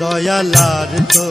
দয়ালার তো,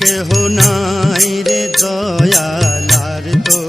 কেহ নাই রে দয়ালার তো,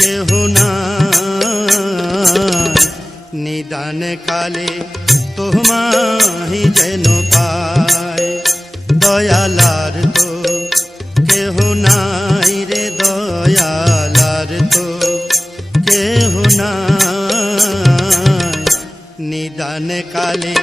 কেহ নাই। নিদান কালে তোমাহি যেন পায়, দয়ালার তো, কেহ নাই রে দয়ালার তো, কেহ নাই। নিদান কালে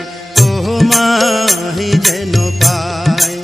তোমাহি যেন পায়।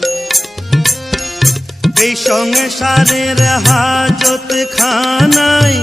এই সংসারের হাজত খানাই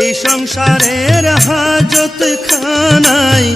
এই সংসারের হাজত খানাই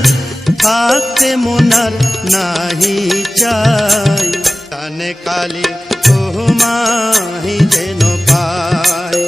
থাকতে মনার নাহি চাই কানে কালে তোমাহি যেন পায়,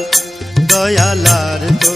দয়ালার তো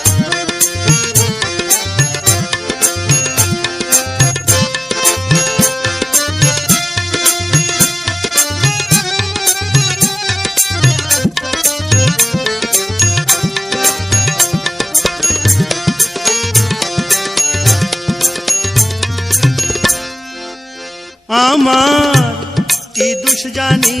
জানি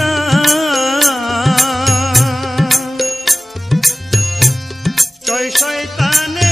না। জয় শয়তানে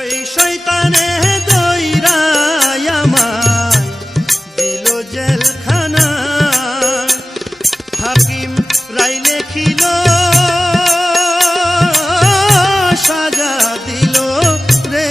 জয় শৈতানে দৈরাই আমার দিল জেলখানা। হাকিম লেখিল, সাজা দিল রে।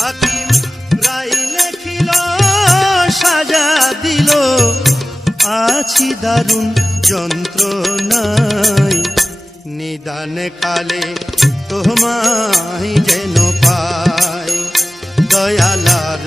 হাকিম রাই লেখিল, সাজা দিল। আছি দারুণ যন্ত্রণাই নিদান কালে তোমায় যেন পায়। দয়ালার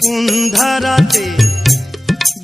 কোন ধারাতে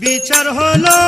বিচার হলো?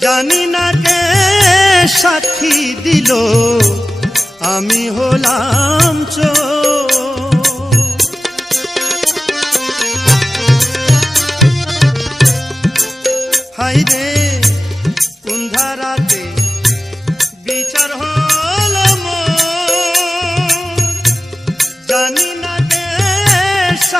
জানি না কে সাক্ষী দিল আমি হলাম চোর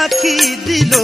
সাক্ষী দিল।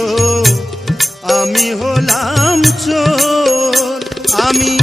আমি হলাম চোর। আমি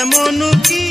এমন কি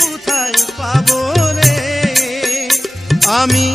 কোথায় পাবো রে? আমি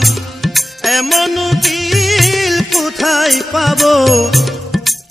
এমন কিল কোথায় পাবো?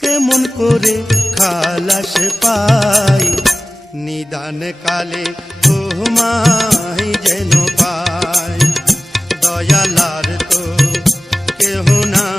কেমন করে খালাস পাই? নিদান কালে তোমায় যেন পাই। দয়ালার তো কেহ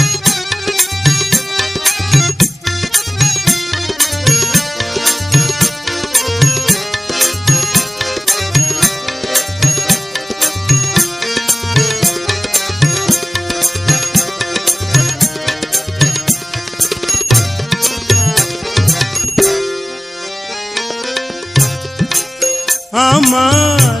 আমার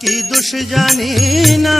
কি দোষ জানি না।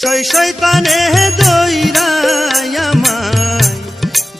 ছয় শয়তানে দইরাই আমায়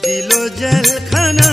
দিল জেলখানা।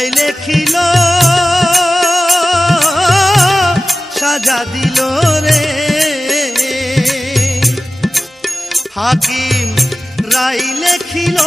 রাই লেখিল, সাজা দিল রে। হাকিম রাই লেখিল,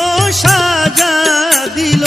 সাজা দিল।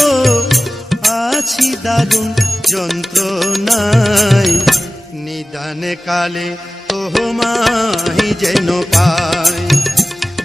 আছি দারুণ যন্ত্রণায়, নিদানে কালে তোহমাই যেন পাই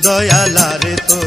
দয়ালার তো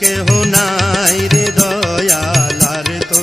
কেহ নাই রে, দয়ালার তো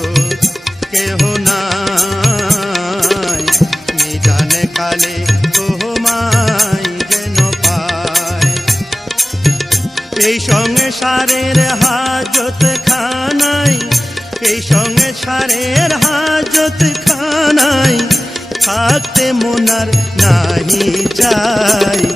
চাই